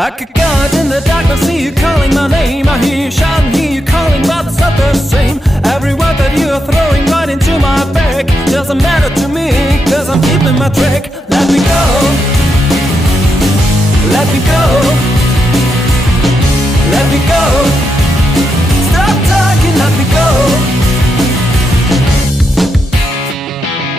I could go out in the dark, I see you calling my name. I hear you shouting, hear you calling, but it's not the same. Every word that you are throwing right into my back doesn't matter to me, cause I'm keeping my track. Let me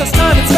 this time it's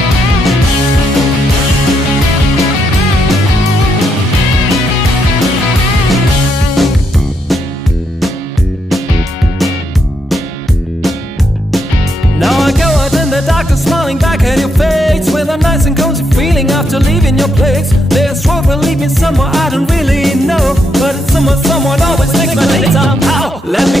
the and smiling back at your face. With a nice and cozy feeling after leaving your place. This road will lead me somewhere I don't really know. But it's somewhere someone always takes my name somehow Let me